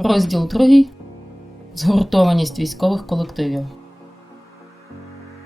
Розділ 2. Згуртованість військових колективів.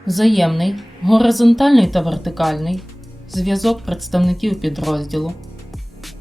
Взаємний, горизонтальний та вертикальний зв'язок представників підрозділу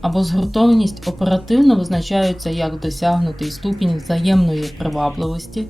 або згуртованість оперативно визначаються як досягнутий ступінь взаємної привабливості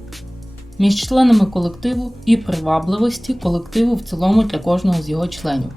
між членами колективу і привабливості колективу в цілому для кожного з його членів.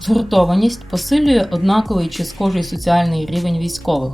Згуртованість посилює однаковий чи схожий соціальний рівень військових,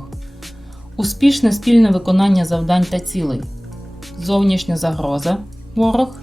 успішне спільне виконання завдань та цілей, зовнішня загроза ворог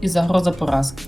і загроза поразки.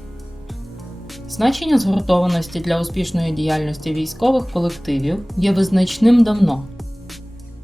Значення згуртованості для успішної діяльності військових колективів є визначним давно,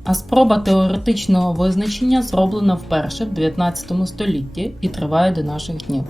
а спроба теоретичного визначення зроблена вперше в 19 столітті і триває до наших днів.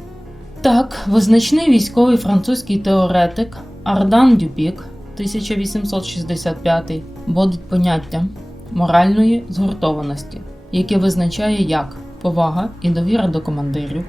Так, визначний військовий французький теоретик Ардан Дюпік 1865 вводить поняття моральної згуртованості, яке визначає як повага і довіра до командирів,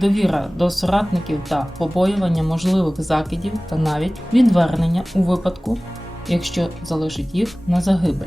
довіра до соратників та побоювання можливих закидів та навіть відвернення у випадку, якщо залишить їх на загибель,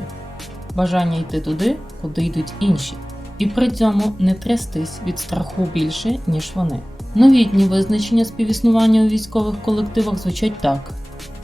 бажання йти туди, куди йдуть інші, і при цьому не трястись від страху більше, ніж вони. Новітні визначення співіснування у військових колективах звучать так: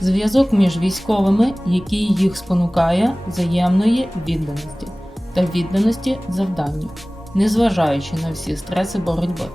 зв'язок між військовими, який їх спонукає взаємної відданості та відданості завданню, незважаючи на всі стреси боротьби.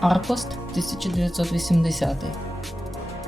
Аркост 1980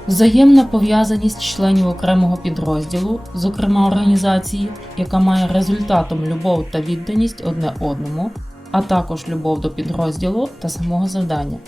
Взаємна пов'язаність членів окремого підрозділу, зокрема організації, яка має результатом любов та відданість одне одному, а також любов до підрозділу та самого завдання.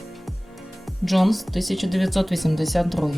Джонс 1982.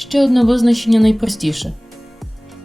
Ще одне визначення найпростіше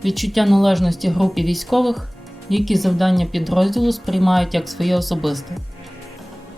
відчуття належності групі військових, які завдання підрозділу сприймають як своє особисте.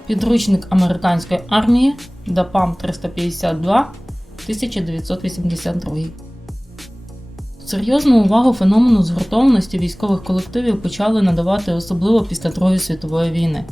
Підручник американської армії ДАПАМ 352 1982. Серйозну увагу феномену згуртованості військових колективів почали надавати особливо після Другої світової війни.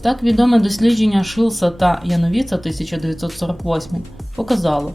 Так відоме дослідження Шилса та Яновіца 1948 показало,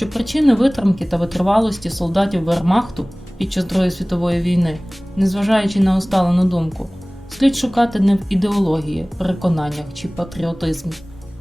що причини витримки та витривалості солдатів Вермахту під час Другої світової війни, незважаючи на усталену думку, слід шукати не в ідеології, переконаннях чи патріотизмі,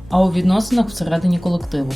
а у відносинах всередині колективу.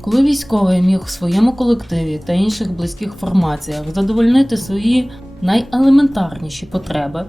Коли військовий міг в своєму колективі та інших близьких формаціях задовольнити свої найелементарніші потреби,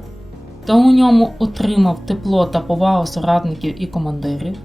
та у ньому отримав тепло та повагу соратників і командирів,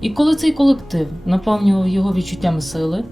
і коли цей колектив наповнював його відчуттям сили,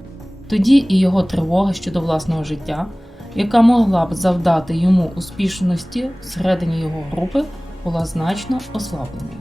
тоді і його тривога щодо власного життя, яка могла б завдати йому успішності всередині його групи, була значно ослабленою.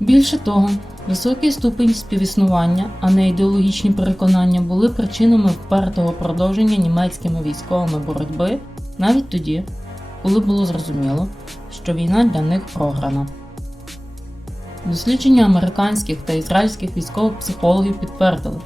Більше того, високий ступень співіснування, а не ідеологічні переконання були причинами впертого продовження німецькими військовими боротьби навіть тоді, коли було зрозуміло, що війна для них програна. Дослідження американських та ізраїльських військових психологів підтвердили,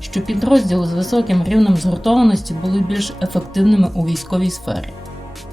що підрозділи з високим рівнем згуртованості були більш ефективними у військовій сфері,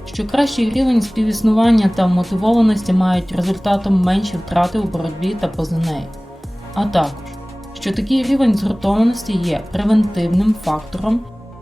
що кращий рівень співіснування та мотивованості мають результатом менші втрати у боротьбі та поза нею, а також що такий рівень згуртованості є превентивним фактором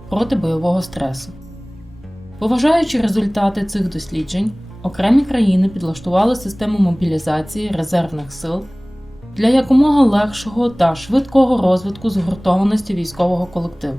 проти бойового стресу. Поважаючи результати цих досліджень, окремі країни підлаштували систему мобілізації резервних сил для якомога легшого та швидкого розвитку згуртованості військового колективу.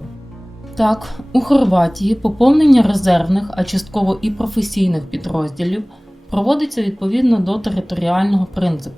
Так, у Хорватії поповнення резервних, а частково і професійних підрозділів проводиться відповідно до територіального принципу,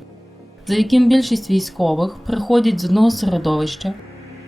за яким більшість військових приходять з одного середовища,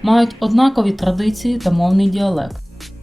мають однакові традиції та мовний діалект,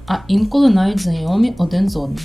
а інколи навіть знайомі один з одним.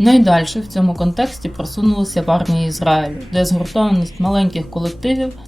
Найдальше в цьому контексті просунулися в армії Ізраїлю, де згуртованість маленьких колективів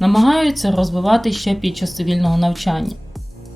намагаються розвивати ще під час цивільного навчання,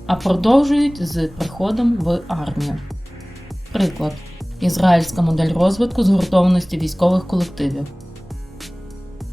а продовжують з приходом в армію. Приклад: Ізраїльська модель розвитку згуртованості військових колективів.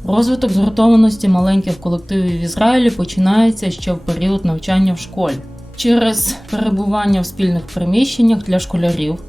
Розвиток згуртованості маленьких колективів в Ізраїлі починається ще в період навчання в школі через перебування в спільних приміщеннях для школярів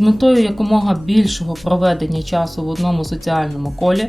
з метою якомога більшого проведення часу в одному соціальному колі,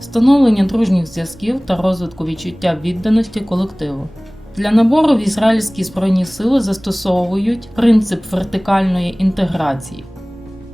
встановлення дружніх зв'язків та розвитку відчуття відданості колективу. Для набору в ізраїльські збройні сили застосовують принцип вертикальної інтеграції,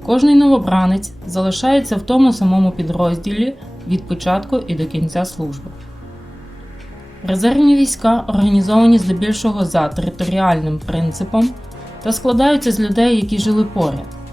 Кожний новобранець залишається в тому самому підрозділі від початку і до кінця служби. Резервні війська організовані здебільшого за територіальним принципом та складаються з людей, які жили поряд.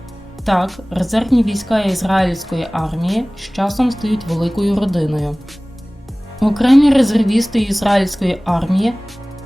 Так, резервні війська ізраїльської армії з часом стають великою родиною. Окремі резервісти ізраїльської армії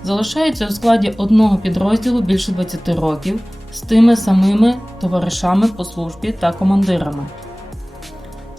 залишаються у складі одного підрозділу більше 20 років з тими самими товаришами по службі та командирами.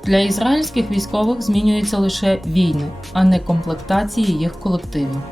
Для ізраїльських військових змінюються лише війни, а не комплектації їх колективів.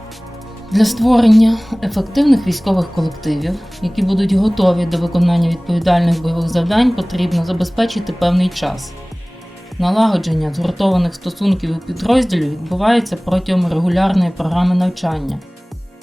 Для створення ефективних військових колективів, які будуть готові до виконання відповідальних бойових завдань, потрібно забезпечити певний час. Налагодження згуртованих стосунків у підрозділі відбувається протягом регулярної програми навчання,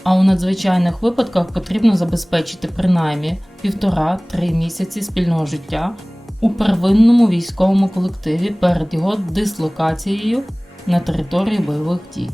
а у надзвичайних випадках потрібно забезпечити принаймні півтора-три місяці спільного життя у первинному військовому колективі перед його дислокацією на території бойових дій.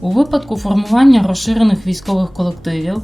У випадку формування розширених військових колективів,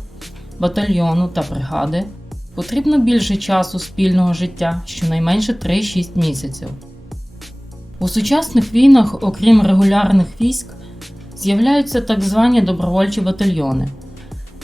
батальйону та бригади потрібно більше часу спільного життя, щонайменше 3-6 місяців. У сучасних війнах, окрім регулярних військ, з'являються так звані добровольчі батальйони.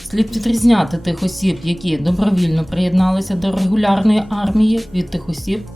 Слід відрізняти тих осіб, які добровільно приєдналися до регулярної армії, від тих осіб,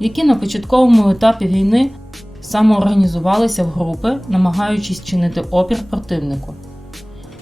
які на початковому етапі війни самоорганізувалися в групи, намагаючись чинити опір противнику.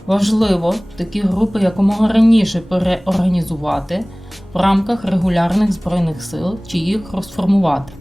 Важливо такі групи якомога раніше переорганізувати в рамках регулярних збройних сил чи їх розформувати,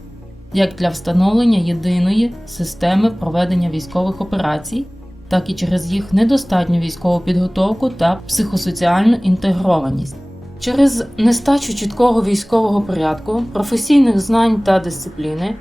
як для встановлення єдиної системи проведення військових операцій, так і через їх недостатню військову підготовку та психосоціальну інтегрованість. Через нестачу чіткого військового порядку, професійних знань та дисципліни,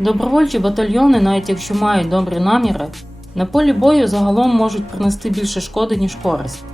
добровольчі батальйони, навіть якщо мають добрі наміри, на полі бою загалом можуть принести більше шкоди, ніж користь.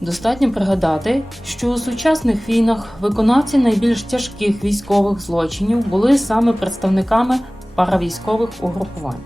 Достатньо пригадати, що у сучасних війнах виконавці найбільш тяжких військових злочинів були саме представниками паравійськових угрупувань.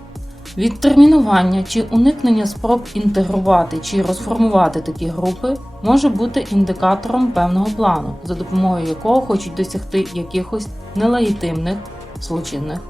Відтермінування чи уникнення спроб інтегрувати чи розформувати такі групи може бути індикатором певного плану, за допомогою якого хочуть досягти якихось нелегітимних злочинних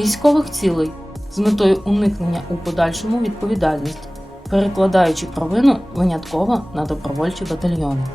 військових цілей з метою уникнення у подальшому відповідальності, перекладаючи провину винятково на добровольчі батальйони.